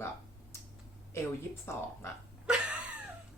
แบบเอลยี่สิบสองอะ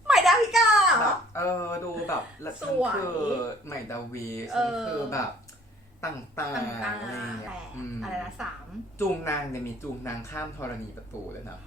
ใหม่ดาวิกาแบบเออดูแบบและฉันสวยคือใหม่ดาวีเอฉันอคือแบบต่างๆต่างอะไรอย่างๆเงี้แต่ยอืมอะไรนะสามจูงนางเนี่ยมีจูงนางข้ามธรณีประตูเลยนะ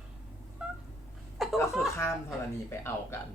ก็คือข้ามธรณีไปเอากัน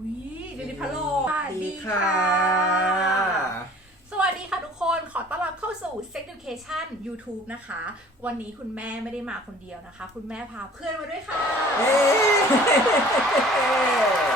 วิเดนิพะโลสวัสดีค่ะ สวัสดีค่ะทุกคนขอต้อนรับเข้าสู่ Sex Education YouTube นะคะ วันนี้คุณแม่ไม่ได้มาคนเดียวนะคะ คุณแม่พาเพื่อนมาด้วยค่ะเย้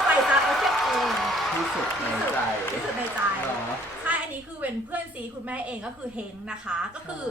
ไปซาเขาเช็คเองที่สุดในใจที่สุดในใจ เนาะใช่อั นนี้คือเป็นเพื่อนซีคุณแม่เองก็คือเฮงนะคะ ก็คือ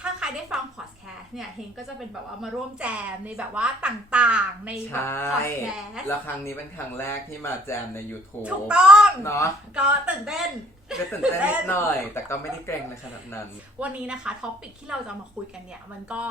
ถ้าใครได้ฟังพอดแคสต์เนี่ยเฮงก็จะเป็นแบบว่ามาร่วมแจมในแบบว่าต่างๆ ในแบใช่บพอดแคสต์แล้วครั้งนี้เป็นครั้งแรกที่มาแจมใน YouTube ถูกต้องเนาะก็ตื่นเต้น ก็ตื่นเต้นนิดหน่อย แต่ก็ไม่ได้เกรงในขนาดนั้น วันนี้นะคะท็อปิกที่เราจะมาคุยกันเนี่ย มันก็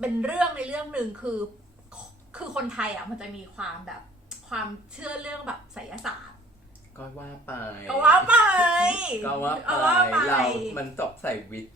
เป็นเรื่องในเรื่องหนึ่งคือคือคนไทยอะมันจะมีความแบบความเชื่อเรื่องแบบไสยศาสตร์ ก็ว่าไป ก็ว่าไป ก็ว่าก็ไปว่าไป เรา มันจบใส่วิทย์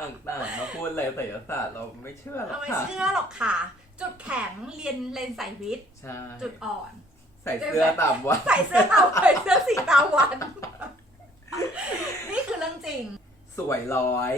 ต่างๆมาพูดเลยศิลศาสตร์เราไม่เชื่อหรอเรากไม่ค่ะเชื่อหรอกค่ะ จุดแข็งเรียนเรียนสายวิทย์ใช่จุดอ่อน ใส่เสื้อตามวัดใส่เสื้อตามใส่เสื้อสีตามวัน นี่คือเรื่องจริง สวยร้อย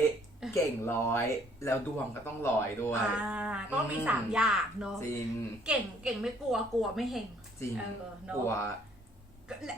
เก่งร้อย แล้วดวงก็ต้องร้อยด้วยอ่าต้องมีสามอย่างเนอะจริงเก่งเก่งไม่กลัวกลัวไม่เฮงจริงเออเนอะกลัวก็แหละ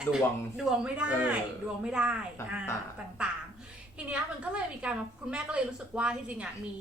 ดวงดวงไม่ได้เออดวงไม่ได้อ่าต่างต่างๆ ทีเนี้ยมันก็เลยมีการมาคุณแม่ก็เลยรู้สึกว่าที่จริงอะมี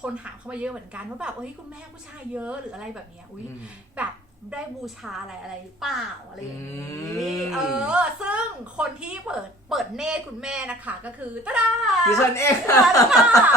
คนถามเข้ามาเยอะเหมือนกันว่าแบบเอ้ยคุณแม่ผู้ชายเยอะหรืออะไรแบบเนี้ยอุ้ยอืมแบบได้บูชาอะไรอะไรหรือเปล่าอะไรอย่างนี้อืมเออ ซึ่งคนที่เปิดเปิดเนตรคุณแม่นะคะ ก็คือตาดาดิฉันเองตาดาค่ะ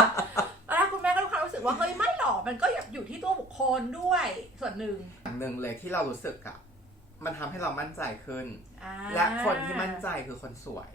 ตอนแรกคุณแม่ก็รู้ความรู้สึกว่าเฮ้ยไม่หรอกมันก็อยู่ที่ตัวบุคคลด้วยส่วนหนึ่งอย่างหนึ่งเลยที่เรารู้สึกอะ มันทำให้เรามั่นใจขึ้น อ่าและคนที่มั่นใจคือคนสวย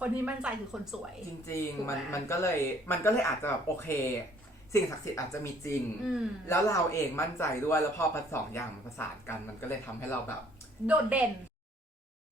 คนที่มั่นใจคือคนสวย จริงถูกๆ ไหม มันมันก็เลยมันก็เลยอาจจะแบบโอเค สิ่งศักดิ์สิทธิ์อาจจะมีจริง อืมแล้วเราเองมั่นใจด้วยแล้วพอผสองอย่างมันประสานกัน มันก็เลยทำให้เราแบบ โดดเด่น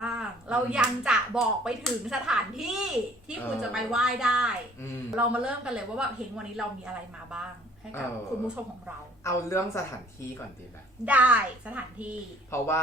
อ่าเรายังจะบอกไปถึงสถานที่ที่คุณเออ จะไปไหว้ได้ อืมเรามาเริ่มกันเลยว่าแบบเฮงวันนี้เรามีอะไรมาบ้าง ให้กับเออคุณผู้ชมของเรา เอาเรื่องสถานที่ก่อนดีไหมได้สถานที่เพราะว่า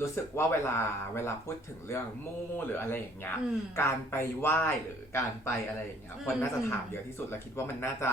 รู้สึกว่าเวลาเวลาพูดถึงเรื่องมู่หรืออะไรอย่างเงี้ย อืม การไปไหว้หรือการไปอะไรอย่างเงี้ยอืมคนน่าจะถามเยอะที่สุด แล้วคิดว่ามันน่าจะ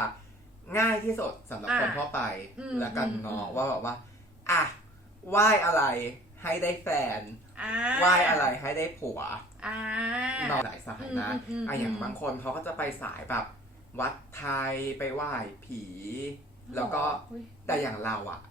ง่ายที่สุดสำหรับอะคนทั่วไปอืมแล้วกันอืมเนาะอืม ว่าแบบว่าอะไหว้อะไรให้ได้แฟนอ่าไหว้อะไรให้ได้ผัว อ่านอนหลายสายนะอืมอืมอืมอะอย่างบางคนเขาก็จะไปสายแบบ วัดไทยไปไหว้ผี แล้วก็อุ๊ย แต่อย่างเราอะ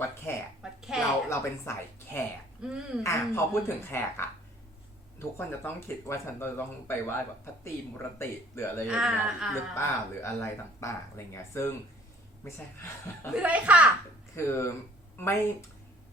วัดแขกวัดแขเรากเราเป็นสายแขก อืมอะมพอพูดถึงแขกอะทุกคนจะต้องคิดว่าฉันจะต้องไปไหว้แบบพระตรีมุรติหรืออะไรอย่างเงี้ยอ่าอ่าหรือเปล่าหรืออะไรต่างๆอะไรเงี้ยซึ่งไม่ใช่ค่ะเรื่อยค่ะ คือไม่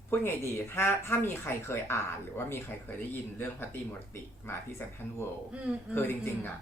พูดไงดี ถ้าถ้ามีใครเคยอ่าน หรือว่ามีใครเคยได้ยินเรื่องพระตรีมุรติมาที่เซนทรัลเวิลด์อืมมคือจริงๆอะ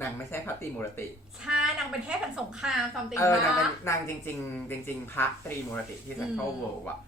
นางไม่ใช่พระตรีมุรติ ใช่นางเป็นเทพแห่งสงครามซัมติงเออ นางเป็นนะนางจริง ๆ จริง ๆ พระตรีมุรติที่เซนทรัลอืมเวิลด์อะ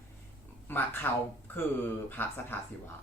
มาเขาคือพระสถาศิวะ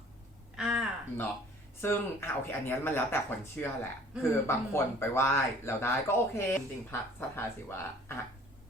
อ่า เนาะซึ่งอะโอเค อันเนี้ยมันแล้วแต่คนเชื่อแหละ อืม คือบางคนไปไหว้แล้วได้ก็โอเค จริงๆพระสถาศิวะอะ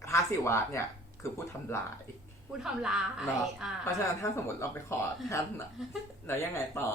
พระศิวะเนี่ยคือผู้ทำลาย ผู้ทำลายเนาะ อ่าเพราะฉะนั้นถ้าสมมติเราไปขอท่านน่ะแล้วยังไงต่อ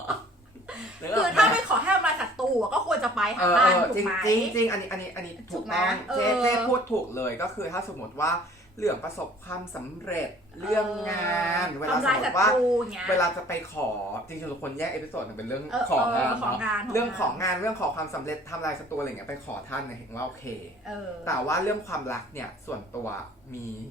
นึกกคือไหมถ้าไม่ขอให้ทำลายศัตรูอะก็ควรจะไปเอหาอท่านเออถูจกริงไหม จริงจริงอันนี้อันนี้อันนี้ถูถูกกไหมต้องเออเจ๊เจ๊พูดถูกเลยก็คือถ้าสมมติว่าเรื่องประสบความสำเร็จเรื่องงาน เวลาสทำลามยมศัติว่า ตรูเงี้ย เวลาจะไปขอจริงๆเราควรแยกเอพิโซดหนึ่งเป็นเรื่องเออของงานเออของเนาะงานของงานเรื่องของงานเรื่องของความสำเร็จทำลายศัตรูอะไรอย่างเงี้ยไปขอท่านเนี่ยเห็นว่าโอเค เออ แต่ว่าเรื่องความรักเนี่ยส่วนตัวมี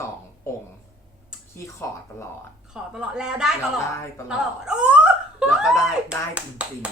สององค์ที่ขอตลอด ขอตลอดแล้วได้ตลอดแล้วได้ตลอดตลอดโอ้ แล้วก็ได้ได้จริง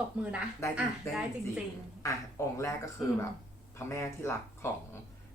ตบมือนะๆ ได้จริอะงได้จริงอะองค์แรกก็คืออมแบบพระแม่ที่รักของ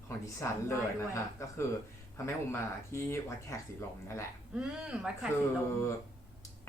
ของดิฉันเลยได้ด้วยนะคะก็คือพระแม่อุมาที่วัดแขกศรีลมนั่นแหละ ๆ อืมวัดแขกคืสีอลม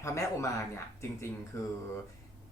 พระแม่อุมาเนี่ยจริง ๆ คือ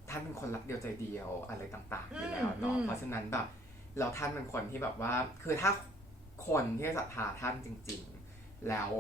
ท่านเป็นคนรักเดียวใจเดียวอะไรต่างๆอยู่แล้วเนาะเพราะฉะนั้นแบบแล้วท่านเป็นคนที่แบบว่า คือถ้าคนที่ศรัทธาท่านจริง ๆ แล้ว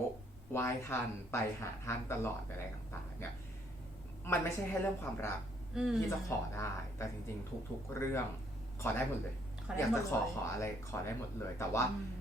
ไหว้ท่านไปหาท่านตลอดอะไรต่างๆเนี่ย มันไม่ใช่แค่เรื่องความรักมที่จะขอได้ แต่จริงๆ ทุก ๆ เรื่องขอได้หมดเลยขออได้ยากหมจะดขอเลยขออะไรขอได้หมดเลย แต่ว่าอืม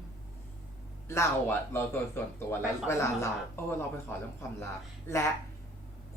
เราอะเราตัวส่วนตัวแล้วไปขอเวลาเรื่องเราความรัก เออเราไปขอเรื่องความรักและ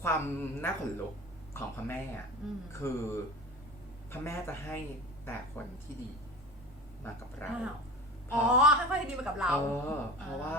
ความน่าขนลุกของพระแม่อะอืมคือพระแม่จะให้แต่คนที่ดีมากับเราอ้าวอ๋อให้ค่อยดีมากับเรา เออเพราะว่า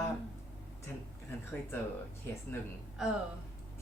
ฉันฉันเคยเจอเคสหนึ่ง เออ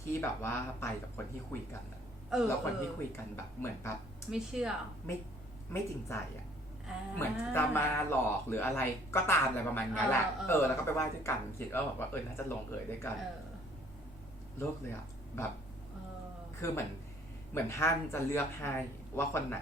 ที่แบบว่าไปกับคนที่คุยกันอะเออแล้วคนที่เออคุยกันแบบเหมือนแบบไม่เชื่อไม่ไม่จริงใจอะา เหมือนจะมาหลอกหรืออะไรก็ตามอะไรประมาณนี้แหละเออเออ เออแล้วก็ไปไหว้ด้วยกันคิดว่าแบบว่าเออน่าจะลงเอยด้วยกันเออเลิกเลยอะแบบ เออคือเหมือนเหมือนท่านจะเลือกให้ว่าคนไหน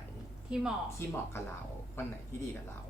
ที่เหมาะที่เหมาะกับเรา คนไหนที่ดีกับเรา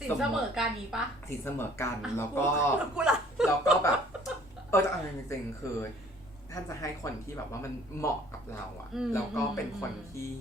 สินเสมอการนี้ปะสินเสมอกันอะแล้วก็ กูละแล้วก็แบบ เออแต่เอาจริงๆคือ ท่านจะให้คนที่แบบว่ามันเหมาะกับเราอะอืมแล้วก็เป็นอืมคนที่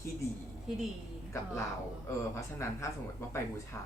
ที่ดีที่ดีกับเรา เออ เพราะฉะนั้นถ้าสมมติว่าไปบูชา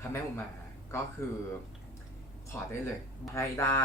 พระแม่อุมาก็คือขอได้เลย ให้ได้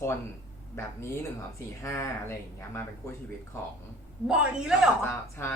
คนแบบนี้หนึ่งสองสี่ห้าอะไรอย่างเงี้ยมาเป็นคู่ชีวิตของบอกอย่างนี้เลยเหรอข้าพจ้าใช่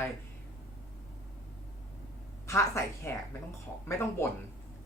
พระใส่แขกไม่ต้องขอไม่ต้องบน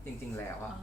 จริง ๆ แล้วอะ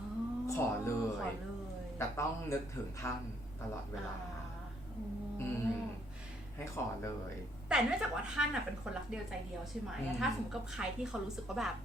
ขอเลย ขอเลย แต่ต้องนึกถึงท่านตลอดเวลา อ่อื อืมมให้ขอเลย แต่เนื่องจากว่าท่านอะเป็นคนรักเดียวใจเดียวใช่ไหมอืม ถ้าสมมติกับใครที่เขารู้สึกว่าแบบ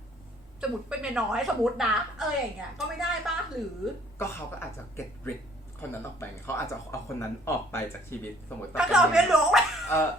สมมติเป็นเมียน้อยสมมตินะเอออย่างเงี้ยก็ไม่ได้ป่ะหรือ ก็เขาก็อาจจะ get rid คนนั้นออกไปไงเขาอาจจะเอาคนนั้นออกไปจากชีวิตสมมติก็คือเอาเมียหลวงไปเออ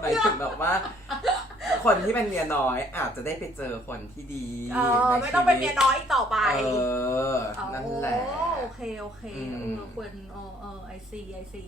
หมายถึงแบบว่า คนที่เป็นเมียน้อยอาจจะได้ไปเจอคนที่ดีเออในไม่ต้องเป็นเมียน้อยอีกต่อไป เออ นั่นแหละ อ๋อโอเค โอเคอืม เออควรเออเออไอซีไอซี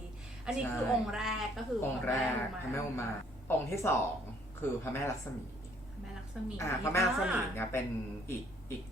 อันนี้ใช่คือองค์แรกก็คือองค์แรกพระแม่อุมา องค์ที่สองคือพระแม่ลักษมี พระแม่ลักษมี อ่าพระแม่ลักษมีเนี่ยเป็นอีกอีก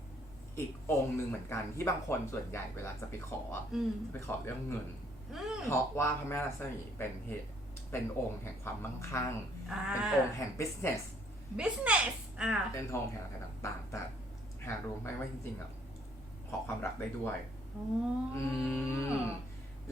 อีกองค์หนึ่งเหมือนกันที่บางคนส่วนใหญ่เวลาจะไปขออะอืมจะไปขอเรื่องเงินอืมเพราะว่าพระแม่ลักษมีเป็นเหตุเป็นองค์แห่งความมั่งคั่ง อ่า เป็นองค์แห่ง business business อ่า เป็นองค์แห่งอะไรต่างๆ แต่หารู้ไหมว่าจริงๆอะขอความรักได้ด้วย อ๋ออืมที่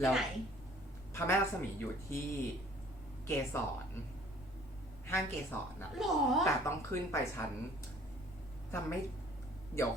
แล้วไหนพระแม่ลักษมีอยู่ที่เกสรห้างเกสรนะ หรอ แต่ต้องขึ้นไปชั้นจำไม่ เดี๋ยว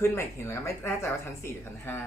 ขึ้นมาอีกทีแล้วไม่แน่ใจว่าชั้นสี่หรือชั้นห้า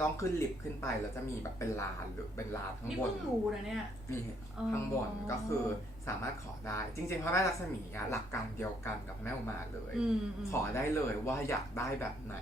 ต้องขึ้นลิฟต์ขึ้นไปแล้วจะมีแบบเป็นลานหรือเป็นลานข้างนี่บนเพิ่งรู้นะเนี่ย มีอ๋อ ข้างบนก็คือสามารถขอได้ จริงๆพระแม่ลักษมีอะหลักการเดียวกันกับพระแม่อุมาเลยอืมมขอได้เลยว่าอยากได้แบบไหน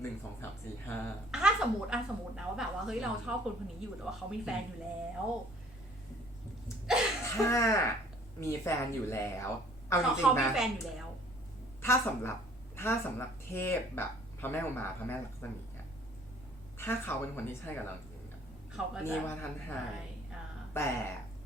หนึ่งสองสามสี่ห้าอะถ้าสมมติอะสมมตินะว่าแบบว่าเฮ้ยเราชอบคนคนนี้อยู่แต่ว่าเขามีแฟนอยู่แล้ว ถ้ามีแฟนอยู่แล้ว เอาจเขาริเขางๆมีนะ แฟนอยู่แล้ว ถ้าสำหรับ ถ้าสำหรับเทพแบบพระแม่อุมาพระแม่ลักษมีอะถ้าเขาเป็นคนที่ใช่กับเราจริงๆอะเขาก็จะนี่ว่าท่านให้อ่าแต่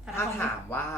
ถ้าถ้าเขาถามว่า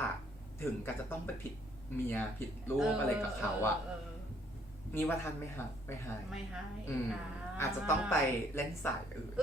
ถึงกับจะต้องไปผิดเมียผิดลูกอะไรกับเขาอะเออนี่ว่าท่านไม่ให้ไม่ให้ไม่ให้อืมอ่าอาจจะต้องไปเล่นสายอื่น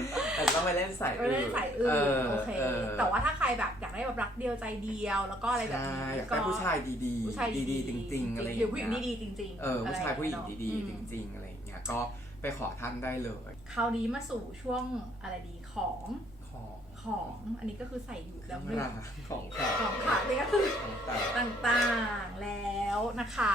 อื่นอาจจะต้องไปเล่นสายไม่อื่นได้ใส่อื่นอโอเคอแต่ว่าถ้าใครแบบอยากได้แบบรักเดียวใจเดียวแล้วก็อะไรแบบใช่นี้อยากได้ผู้ชายดีผู้ชายๆดีๆจริงๆอะไรอย่างหรือผู้หญิงเงี้ยดีๆจริง ๆ เออผู้ชายผู้หญิงอะไรดีเนาะๆจอืมริง ๆ อะไรอย่างเงี้ยก็ไปขอท่านได้เลย คราวนี้มาสู่ช่วงอะไรดีของของของ อันนี้ก็คือใส่อยู่เคแล้รื่วองหนึ่งรางของขลังของขานี่ก็คือต่างต่างๆแล้วนะคะ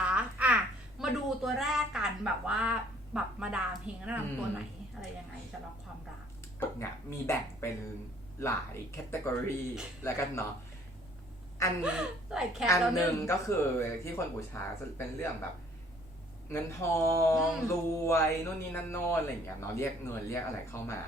อะ มาดูตัวแรกกันแบบว่าแบบมาดามเพลงแนะนำตัวไหน อะไรยังไงสำหรับความรักๆกฎ เนี่ยมีแบ่งเป็นหลายแคตตากรีแล้วกันเนาะอันหลายแคปอันแล้วหหนึ่นึ่งงก็คือที่คนบูชาจะเป็นเรื่องแบบ เงินทองอืมรวยนู่นนี่นั่นโน่นอะไรอย่างเงี้ยเนาะเรียกเงินเรียกอะไรเข้ามา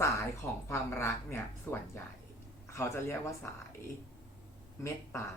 สายของความรักเนี่ยส่วนใหญ่ เขาจะเรียกว่าสายเมตตา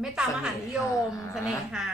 เมตตามหานิยมเสเสน่น่หาหา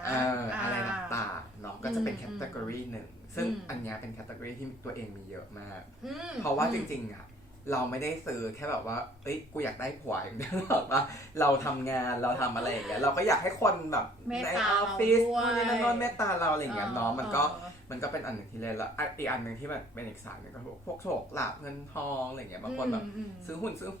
เอ่ออะไรต่างๆเนาะก็จะเป็นอืมแคตตากรีหนึ่ง ซึ่งอืม อันเนี้ยเป็นแคตตากรีที่ตัวเองมีเยอะมาก อืมเพราะว่าจริงๆอะเราไม่ได้ซื้อแค่แบบว่า เอ้ย กูอยากได้ผัวอย่างเดียวหรอกว่าเราทำงานเราทำอะไรอย่างเงี้ย เราก็อยากให้คนแบบเมตในตาออฟฟิศเราด้วยนู่นนี่นั่นโน้นเมตตาเราอะไรอย่างเงี้ยเนาะมันก็เออ มันก็เป็นอันหนึ่งที่เล่นแล้วอะอีกอันหนึ่งที่แบบเป็นอีกสายหนึงก็คือพวกโชคลาภเงินทองอะไรอย่างเงี้ยบางคนแบบอืมซื้อหุ้นซื้อห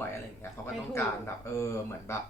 วยอะไรอย่างเงี้ยเขาก็ให้ต้องถูกการแบบเออเหมือนแบบ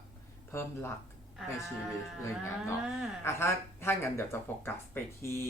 เพิ่มลัก ในชีวิตอะไรอย่างเงี้ยเนาะ อะถ้าถ้างั้นเดี๋ยวจะโฟกัสไปที่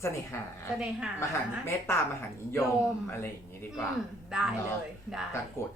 เสน่หา เสน่หามหาเมตตามหานิยยม ม อะไรอย่างงี้ดีกว่า อืมได้เลยได้ ตะกรุด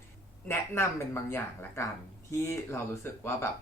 แนะนำเป็นบางอย่างละกัน ที่เรารู้สึกว่าแบบ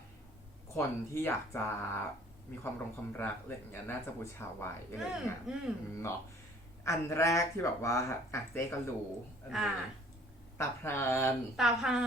คนที่อยากจะมีความรงความรักอะไรอย่างเงี้ยน่าจะบูชาไว้อะไรอย่างเงี้ยอืมอืมเนาะอันแรกที่แบบว่าอะเจ๊ก็รู้อันนี้อ่า ตาพราน ตาพา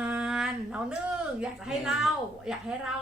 นน้องนึ่งอยากจะให้เล่า อยากให้เล่า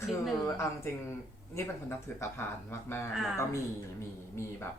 คืนิดอนึง เอาจริงๆ นี่เป็นคนนับถือตาพรานมากๆ อ่าแล้วก็มีมีมีแบบ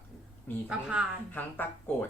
มีตาทั้งพานทั้งตะกรด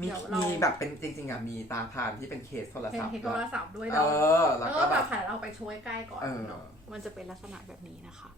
มีเดี๋ยวเรามี มีแบบเป็นจริงๆอะมีตาพรานที่เป็นเคสโทรเป็นศัพท์เทคโทด้วรยศัพท์ด้วยเอเนาะอ แล้วเอก็อแบแบบบถ่ายเราไปช่วยใกล้ก่อนเออเนาะมันจะเป็นลักษณะแบบนี้นะคะ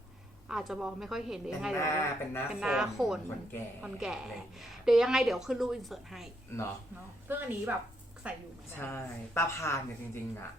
อาจจะมองไม่ค่อยเห็นเดี๋ยวเป็ยันงไงหเดี๋ยวน้าเป็นหน้าเป็นหน้าคนคนแก่คนแก่ อะไรอย่างเงี้ยเดี๋ยวยังไงเดี๋ยวขึ้นรูปอินเสิร์ตให้ เนาะ เนาะซึ่งอันนี้แบบใส่อยู่เหมือนกัใช่ ตาพานเนี่ยจริงๆอะ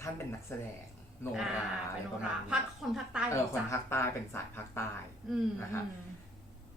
ท่านเป็นนักแสดง โนอ่าราเป็นโนประรามาณภาเนี้คยคนภาคใต้เออคนรู้จักภาคใต้เป็นสายภาคใต้อืมนะฮะอืม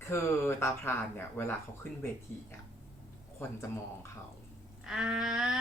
คือตาพรานเนี่ย เวลาเขาขึ้นเวทีอะคนจะมองเขาอ่า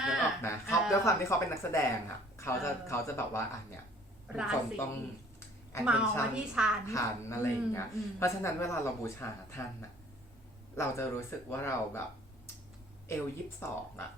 นึกออกไหมเขาออด้วยความที่เขาเป็นนักแสดงอะเขาจะเออเขาจะแบบว่าอะเนี่ยทุกราคนศีต้องมอง attention มาที่ฉันทันอะไรอย่างเงี้ยอืมเพราะฉะนั้นเวลาเราบูชาท่านอะ เราจะรู้สึกว่าเราแบบ เอลยิบสองอะ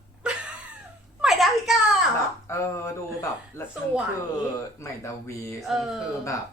ใหม่ดาวิกา เหรแบอบเออดูแบบแล้วฉันสวยคือใหม่ดาวีเอฉันอคือแบบ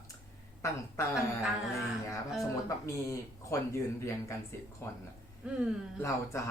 ต่างต่างๆๆอะไรอย่างเงี้ยแบบเออ สมมติแบบมีคนยืนเรียงกันสิบคนอะอืม เราจะ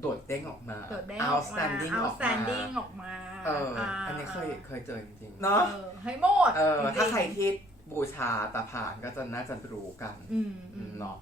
โดดเด้งออกมา โดดเด้งออกมา outstanding ออกมา outstanding ออกมาเอออาอันนี้เคยเคยเจอจริงๆเนาะเออให้หมดเออจงๆถ้าใครที่บูชาตาผ่านก็จะน่าจะรู้กันอืมอืม เนาะ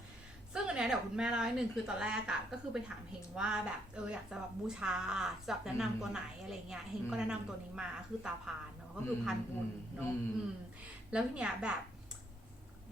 ซึ่งอันเนี้ยเดี๋ยวคุณแม่เล่าให้หนึ่งคือตอนแรกอะก็คือไปถามเฮงว่าแบบเอออยากจะแบบบูชาจะแบบแนะนำตัวไหนอะไรเงี้ยเฮงก็แนะนำตัวนี้มาคือตาพานเนาะก็คือพานบุญเนาะอืมแล้วทีเนี้ยแบบ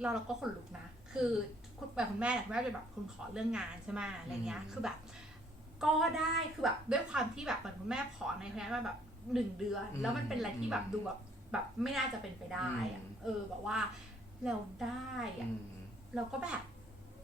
เราเราก็ขนลุกนะ คือคุณแบบคุณแม่เนี่ยคุณแม่เป็นแบบคนขอเรื่องงานใช่ไหมอะไรเงี้ยคือแบบ ก็ได้คือแบบด้วยความที่แบบเหมือนคุณแม่ขอในแค่ว่าแบบหนึ่งเดือน แล้วมันเป็นอะไรที่แบบดูแบบแบบไม่น่าจะเป็นไปได้อะเออแบบว่าเราได้อะ อืม เราก็แบบ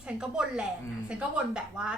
ฉันก็บนแรงอือะมฉันก็บนแบบว่า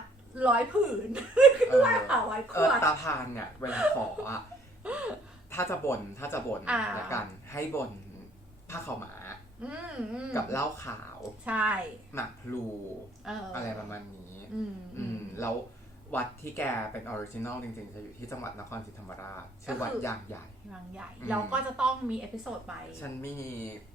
ร้อยผืนเออร้อยเผาร้อยขเอวอดตาพานเนี่ยเวลาขออะ ถ้าจะบนถ้าจะบนอ่า ละกัน ให้บนผ้าขาวม้าอืมอืมกับเหล้าขาว ใช่ หมากพลูเออออะไรประมาณนี้ อืมอืม แล้ววัดที่แกเป็นออริจินอลจริงๆ จะอยู่ที่จังหวัดนครศรีธรรมราชชื่อวัดยางใหญ่บางใหญ่ อืมเราก็จะต้องมีเอพิโซดไป ฉันมี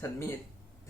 ฉันมี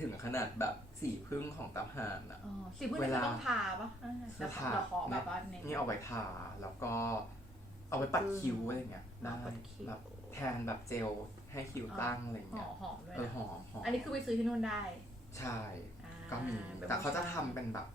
ถึงขนาดแบบสีพึ่งของตาพานอะเออสีพึ่งเวนี่ลาจะต้องทาปะอ่าเสื้อผ้าเราขอแบบว่าเน้น นี่เอาไว้ทาแล้วก็เอาไว้ปัดคิ้วอะไรเงี้ยได้ปัดคิ้ว แบบแทนแบบเจลให้คิ้วตั้งอะไรหอเงี้ยมหอมด้วยเออนะหอมหอมอันนี้คือไปซื้อที่นู่นได้ใช่ อ่าก็มีป็นแต่เขาจะโปรโมทำชั่นเป็นแบบ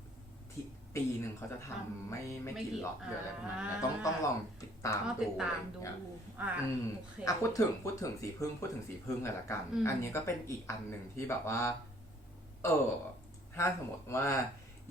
ที่ปีหนึ่งเขาจะทำทำไม่ไม่ไม่กี่กี่ล็อตหรืออะไรประมาณเนี้ยอ่าต้องต้องลองติดตามก็ดูติดตามดู อะไรเงี้ยอ่าอืมโอเค อะพูดถึงพูดถึงสีพึ่งพูดถึงสีพึ่งเลยละกัน อืม อันนี้ก็เป็นอีกอันหนึ่งที่แบบว่า เออ ถ้าสมมติว่า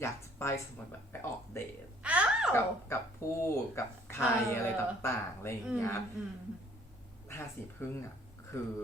อยากจะไปสมมติแบบไปออกเดทอ้าวกับกับผู้กับใครเออออะไรต่างๆอะไรอย่างเงี้ยอืมถ้าสีพึ่งอะ คือ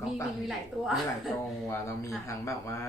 ก็มีปังมีหลายตัวมีหลายตัวเรามีอะทั้งแบบว่า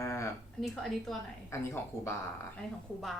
อันนี้เขาอันนี้ตัวไหน อันนี้ของครูบา อันนี้ของครูบา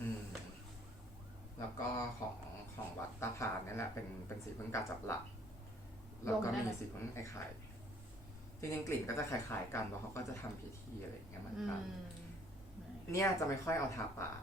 อืม แล้วก็ของของวัดตาพานนี่แหละเป็นเป็นสีพึ่งกาจับหลัก แล้วก็ลงได้มีไหมสีพึ่งไอ้ไข่ จริงๆกลิ่นก็จะคล้ายๆกันเพราะเขาก็จะทำพิธีอะไรอย่างเงี้ยเหมือนอืกันมเนี่ยจะไม่ค่อยเอาทาปาก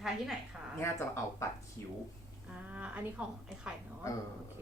ทายที่ไหนคะเนี่ยจะเอาปัดคิ้ว อ่า อันนี้ของไอ้ไข่เนาะเออ โอเค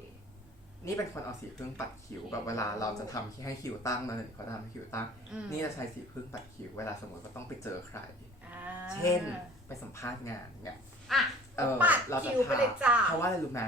นี่เป็นคนเอาสีพึ่งปัดคิ้วแบบเวลาเราจะทำให้คิ้วตั้งมาเลยเขาจะทำให้คิ้วตั้ง อืมนี่จะใช้สีพึ่งปัดคิ้วเวลาสมมติว่าต้องไปเจอใคร อ่าเช่นไปสัมภาษณ์งานเนี่ยอะ เออปัดเราจะคิวไปเลยจ้าเพราะว่าอะไรรู้ไหม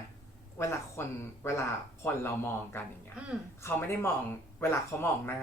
เวลาคนเวลาคนเรามองกันอย่างเงี้ย อืมเขาไม่ได้มองเวลาเขามองหน้า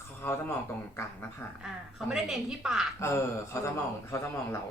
เขาเขาจะมองตรงกลางหน้าผากอ่าเขาไม่ได้เน้นที่ปากเออ เขาจะมองเขาจะมองเรา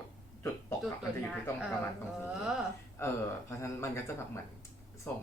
จุดตกจุดอะตัมัวนจะอยู่ที่ตรงประมาณตรงนี้เออ เออ เพราะฉะนั้นมันก็จะแบบเหมือนส่ง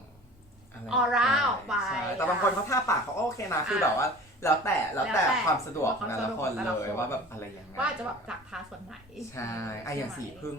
อะไรออร่าออกไปใช่แต่บางคนเขาทาปากเขาโอเคนะคือแบบว่า แล้วแต่แล้วแต่แล้วแต่ความสะดวกของความแต่ละสะดวกคนของแต่เลละยคน ว่าแบบอะไรยังไง ว่าจะแบบจากทาส่วนไหนใช่ไอะอย่างสีพึ่ง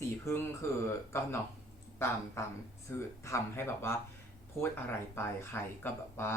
สีพึ่งคือก็เนาะ ตามตามสื่อทำให้แบบว่า พูดอะไรไปใครก็แบบว่า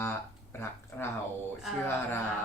รักเราเชื่อเรา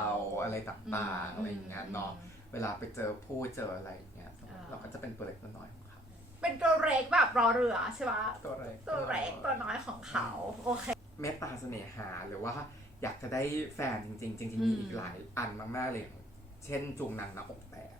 อะไรต่างๆอะไรอย่างเงี้ยเนาะเวลาไปเจอพูดเจออะไรอย่างเงี้ยเราก็จะเป็นตัวเล็กตัวน้อยของเขาเป็นตัวเล็กแบบรอเรือใช่ปะตัวเล็กตัวเล็กตัวน้อยของเขาโอเคเมตตาเสน่หาหรือว่าอยากจะได้แฟนจริง ๆ จริงอืๆมมีอีกหลายอันมากๆเลยอย่างเช่นจูงนางนะอกแตก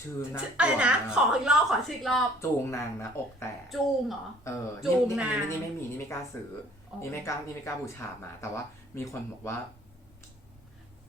ชื่อน่ากอะไรลัวนะ มากขออีกรอบ ขอชื่ออีกรอบ จูงนางนะอกแตกจูงเหรอ เออจูนี่งนี่นางอันนี้นี่ไม่มีนี่ไม่กล้าซื้อออ๋อนี่ไม่กล้านี่ไม่กล้าบูชามา แต่ว่ามีคนบอกว่า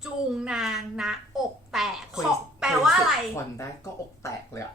จูงนางนะอกแตกคุยขอแปลว่าอะไรคุยสิบคนได้ก็อกแตกเลยอะ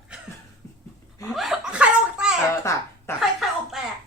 ใครอกแตเอกอแต่แต่ใครใครอกแตก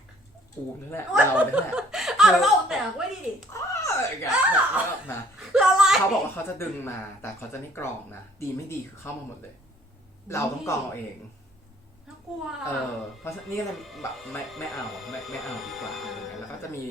กูนั่นแหละเรานั่นแหละอ้าวแล้วเราอกแตกไว้ดีดิเอออย่างเงี้ยแบบมาคืออะไร เขาบอกว่าเขาจะดึงมา แต่เขาจะไม่กรองนะ ดีไม่ดีคือเข้ามาหมดเลย เราต้องกรองเอาเอง น่ากลัว เออ เพราะฉะนั้นนี่อะไรแบบไม่ไม่เอาไม่ไม่เอาดีกว่าอะไรเงี้ยแล้วก็จะมี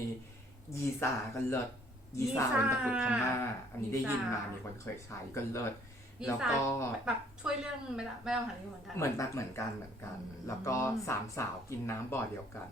ยีซาก็เลิศยีซาเป็นตะกรุดพม่าอันนี้ได้ยินมามีคนเคยใช้ก็เลิศดีแล้วไซก็ น์แบบช่วยเรื่องไม่ได้ไม่ได้หันนี้เหมือนกันเหมือนแบบเหมือนกันเหมือนกันอืมแล้วก็สามสาวกินน้ำบ่อเดียวกัน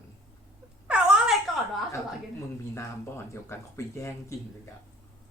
แปลว่าอะไรก่อนวะเอาสำหรับกินมึงมีน้ำบ่อเดียวกันเขาไปแย่งกินเลยอะ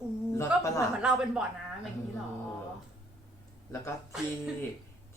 อู้รสก็ประหเหลาด มือนเราเป็นบ่อน้ำอย่างนี้หรอเออแล้วก็ที่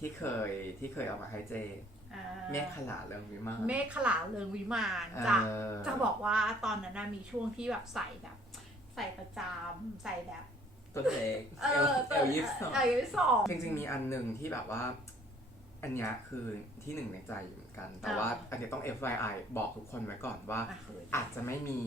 ที่เคยที่เคยเอามาให้เจ อ่าเมฆขลาเรื่องวิมาน เมฆขลาเริงวิมานเออจะจะบอกว่าตอนนั้นน่ะมีช่วงที่แบบใส่แบบ ใส่ประจำใส่แบบ ตัวเล็กเอเอลอเอลยี่สิบสอง เอลยี่สิบสอง จริงๆมีอันหนึ่งที่แบบว่า อันเนี้ยคือที่หนึ่งในใจอยู่เหมือนกัน แต่อ่า ว่าอันเนี้ยต้อง FYI บอกทุกคนไว้ก่อนว่า อะคืออาจจะไม่มี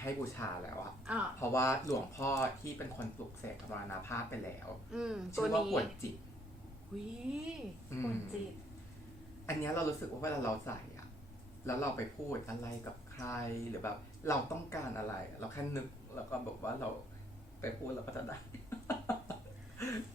ให้บูชาแล้วอะอ่าเพราะว่าหลวงพ่อที่เป็นคนปลุกเสกมรณภาพไปแล้ว อืม ตัชื่วอว่านี้ปวดจิต วิอืคนมจิต อันเนี้ยเรารู้สึกว่าเวลาเราใส่อะแล้วเราไปพูดอะไรกับใครหรือแบบ เราต้องการอะไร เราแค่นึกแล้วก็แบบว่าเราไปพูดเราก็จะได้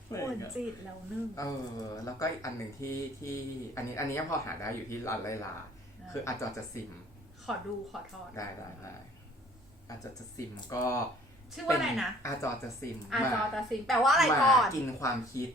คนจิตแล้วนึ่งเออ แล้วก็อีกอันหนึ่งที่ที่ อันนี้ อันนี้ยังพอหาได้อยู่ที่ร้านไลลา คืออาจจะจะซิม ขอดูขอทอด ได้ได้ได้อาจจะจะซิมก็ ชื่อว่าอะไรนะอาจอจะซิมอาหมาจอตาซิมแปลว่าอะไรหมาก่อนกินความคิด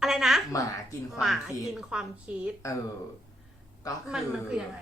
อะไรนะ หมากินคหวามมาคิดกินความคิด เออ ก็คือมันมันคือยังไง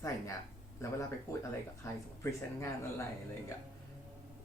ใส่เนี่ยแล้วเวลาไปพูดอะไรกับใครสมมติพรีเซนต์งานอะไรอะไรอย่างเงี้ย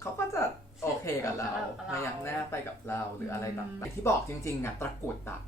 เขาก็จะโอเคกับเราโอเคกับเราพยักหน้าไปกับเราหรืออะไรอืมต่างๆที่บอกจริงๆอะตะกรุดอะ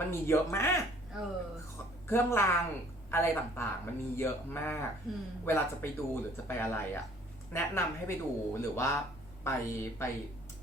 มันมีเยอะมาก เออ เครื่องรางอะไรต่างๆ มันมีเยอะมาก อืม เวลาจะไปดูหรือจะไปอะไรอะ แนะนำให้ไปดูหรือว่าไปไป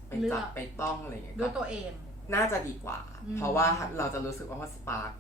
ไปจับไปต้องอะไรอย่างเงี้ยด้วยก็ตัวเอง น่าจะดีกว่า อืม เพราะว่าเราจะรู้สึกว่าสปาร์ก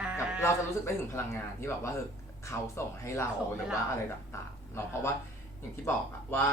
อ่ กับเราจะรู้สึกได้ถึงพลังงานที่แบบว่าเออเขาส่งให้เราส่งให้หรือว่าเราอะไรต่างๆเนาะอ่าเพราะว่าอย่างที่บอกอะว่า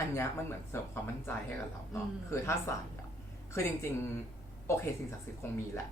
อันเนี้ยมันเหมือนเสริมความมั่นใจให้กับเราเนาะอืม คือถ้าใส่อะคือจริง ๆ โอเคสิ่งศักดิ์สิทธิ์คงมีแหละ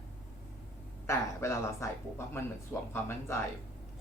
แต่เวลาเราใส่ปุ๊บอะมันเหมือนสวมความมั่นใจ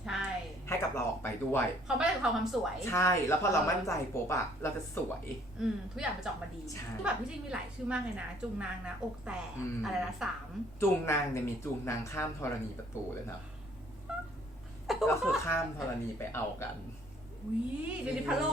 ใช่ให้กับเราออกไปด้วย เขาไม่ได้ความความสวย ใช่ แล้วพอเราเออมั่นใจปุ๊บอะเราจะสวย อืมทุกอย่างมันจะออกมาดีใช่ คือแบบพี่จริงมีหลายชื่อมากเลยนะ จุงนางนะอกแตกอืม อะไรนะสามจูงนางเนี่ยมีจูงนางข้ามธรณีประตูเลยนะก็คือข้ามธรณีไปเอากันวิเดนิพะโล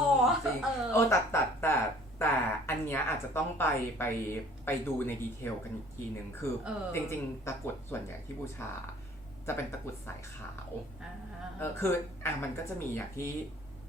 จริงเออ โอ้แต่แต่แต่แต่อันเนี้ยอาจจะต้องไปไปไปดูในดีเทลกันอีกทีหนึ่งคือ เออ จริง ๆตะกรุดส่วนใหญ่ที่บูชา จะเป็นตะกรุดสายขาวอ่าเออคืออะมันก็จะมีอย่างที่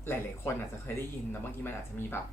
หลาย ๆ คนอาจจะเคยได้ยินนะบางทีมันอาจจะมีแบบ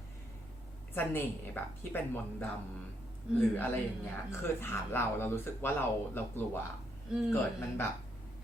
เสน่ห์แบบที่เป็นมนต์ดำหรืออะไรอย่างเงี้ย คือถามเราเรารู้สึกว่าเราเรากลัว อืม เกิดมันแบบ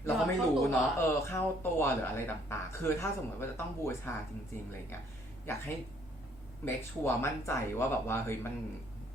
เราก็ไม่รู้เข้าตัวเนาะเออเข้าตัวหรืออะไรต่างๆ คือถ้าสมมติว่าจะต้องบูชาจริงๆอะไรเงี้ยอยากให้ make sure มั่นใจว่าแบบว่าเฮ้ยมัน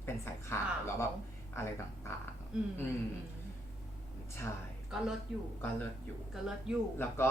เป็นสายขาวแล้วแบบอะไรต่างอืมอืมอืมๆใช่ ก็เลิศอยู่ก็เลิศอยู่ ก็เลิศอยู่แล้วก็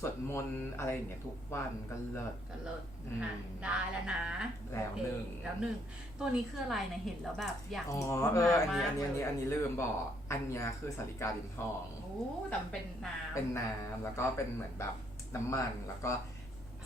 สวดมนต์อะไรอย่างเงี้ยทุกวันก็เลิศก็เลิศอืมอะได้แล้วนะแล้วโอเคหนึ่งแล้วหนึ่งตัวนี้คืออะไรนะเห็นแล้วแบบอยากอ๋อหยิบเอขึ้ออันนี้มาอันนี้อันนี้มากอันนี้ลืมบอกอันเนี้ยคือสาริกาดินทองโอ้แต่มันเป็นน้ำเป็นน้ำแล้วก็เป็นเหมือนแบบน้ำมันแล้วก็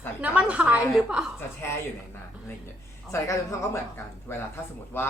สาริกาน้ำมันพายจะแช่หรือเปล่าจะแช่อยู่ในน้ำอะไรอย่างเงี้ยอ๋อสายการเดินทางก็เหมือนกัน เวลาถ้าสมมติว่า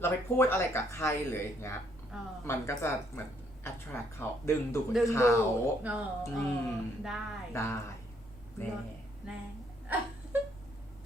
เราไปพูดอะไรกับใครหรืออย่างเงี้ยเออมันก็จะเหมือน attract เขาดึงดูดดึงเขาดูดเออเอออมได้ได้แน่แน่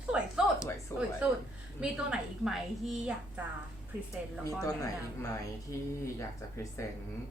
สวยสุดสวยสสววยยสุด มีตัวไหนอีกไหมที่อยากจะพรีเซนต์แล้วมีก็ตัวไหนแะอีกนำไหมที่อยากจะพรีเซนต์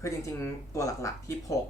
คือจริง ๆ ตัวหลักๆที่พก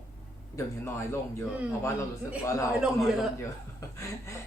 เดี๋ยวนี้น้อยลงเยอะ เพราะว่าเรารู้สึกว่าเราน้อยลงเยอะน้เยอะ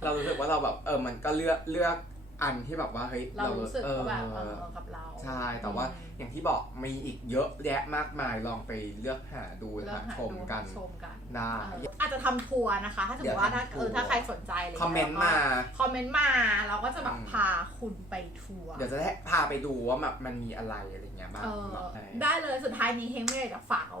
เรารู้สึกว่าเราแบบเออมันก็เลือกเลือก อันที่แบบว่าเฮ้ยเรารู้สึกว่าแบบเอเอออกับเรา ใช่ แต่ว่าอืมอย่างที่บอกมีอีกเยอะแยะมากมายลองไปเลือกหาดูเลือกหาหาชมดูกันชมกันได้เอออาจจะทำทัวร์นะคะ ถ้าสมมติว่าถ้าเดี๋ยวทำทัเอวร์อถ้าใครสนใจอะไรคอมเมนต์มาคอมเมนต์มาเราก็จะแบบอืมพาคุณไปทัวร์เดี๋ยวจะได้พาไปดูว่าแบบมันมีอะไรอะไรเงี้ยบ้างเออบอกให้ได้เลยสุดท้ายนี้เฮงไม่อยากจะฝากเอา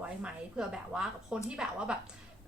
ไว้ไหมเผื่อแบบว่ากับคนที่แบบว่าแบบ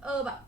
เออแบบ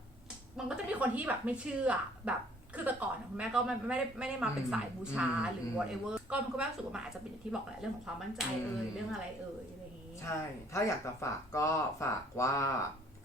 มันก็จะมีคนที่แบบไม่เชื่อแบบ คือแต่ก่อนอะคุณแม่ก็ไม่ไม่ได้ไม่ได้มาเป็นสายบูชาอืมหรืออืม whatever ก็คุณแม่รู้สึกว่ามันอาจจะเป็นอย่างที่บอกแหละเรื่องของความมั่นใจเอ่ยอืมเรื่องอะไรเอ่ยอะไรอย่างงี้ใช่ ถ้าอยากจะฝากก็ฝากว่า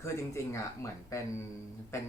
คือจริงๆอะเหมือนเป็นเป็น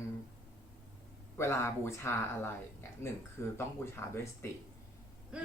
เวลาบูชาอะไรอย่างเงี้ยหนึ่งคือต้องบูชาด้วยสติ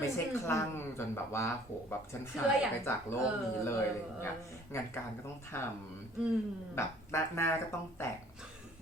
ไม่ใช่คลั่งจนแบบว่าโหแบบฉันเชื่หาอยอย่างไปจากโลกนี้เลยอะไรอย่างเงี้ยงานการก็ต้องทำอืมแบบหน้าหน้าก็ต้องแต่ง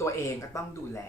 ตัวเองก็ต้องดูแล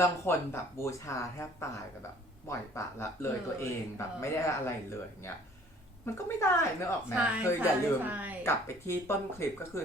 บางคนแบบบูชาแทบตายแต่แบบปล่อยปละละเลยเออตัวเองแบบเออไม่ได้อะไรเลยอย่างเงี้ยมันก็ไม่ได้เนกออกไหมใช่คืออย่าลืมใช่กลับไปที่ต้นคลิปก็คือ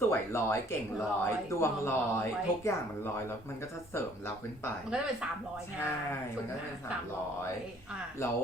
สวยร้อยเก่งร้อยร้อยดวงร้อยร้อย ทุกอย่างมันร้อยแล้วมันก็จะเสริมเราขึ้นไป มันก็จะเป็นสามร้อยไงใช่ถูมันก็ไหจะเป็น300 300อ่าแล้ว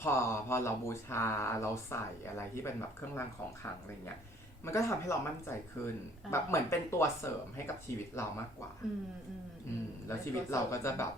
พอพอเราบูชาเราใส่อะไรที่เป็นแบบเครื่องรางของขลังอะไรเงี้ย มันก็ทำให้เรามั่นใจขึ้น อ่า แบบเหมือนเป็นตัวเสริมให้กับชีวิตเรามากกว่า อืมอืมอืมแล้วชีวิตเราก็จะแบบ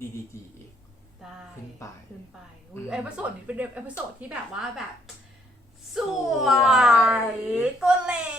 ดีดีดีได้ขึ้นไปขึ้นไปอุ้ยอืมเอพิโซดนี้เป็นเอพิโซดที่แบบว่าแบบ สวยตัวเล็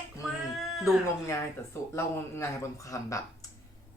กมากดูงมงายแต่สุเรางมงายบนความแบบ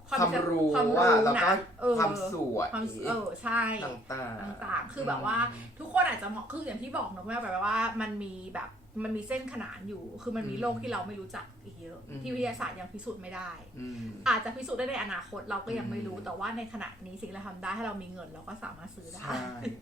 ความความรู้ความรู้ว่าแล้วก็นะเออความสวยความเออใช่ ต่างๆ ต่างๆคือแบบว่า ทุกคนอาจจะมองคืออย่างที่บอกนะว่าแบบว่ามันมีแบบ มันมีเส้นขนานอยู่ คือมันมีอืมโลกที่เราไม่รู้จักอีกเยอะอืมที่วิทยาศาสตร์ยังพิสูจน์ไม่ได้อืมอาจจะพิสูจน์ได้ในอนาคตเราก็ยังไม่รู้อืมแต่ว่าในขณะนี้สิ่งที่เราทำได้ให้เรามีเงินเราก็สามารถซื้อได้ใช่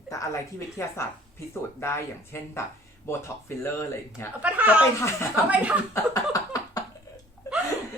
แต่อะไรที่วิทยาศาสตร์พิสูจน์ได้อย่างเช่นแบบโบท็อกฟิลเลอร์อะไรอย่างเงี้ย ก็ทก็ไปทำก็ไปทำ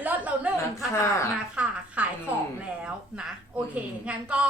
เลิศเราเริ่มนะค่ะค่ะนะค่ะ ขายของอืมแล้วนะ โอเคอืมงั้นก็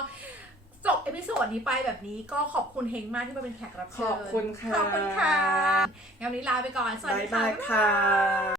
จบเอพิโซดนี้ไปแบบนี้ก็ขอบคุณเฮงมากที่มาเป็นแขกรับขเชิญอบคุณค่ะ ขอบคุณค่ะงั้นวันนี้ลาไปก่อน สวัสบาดียค่ะบายค่ะ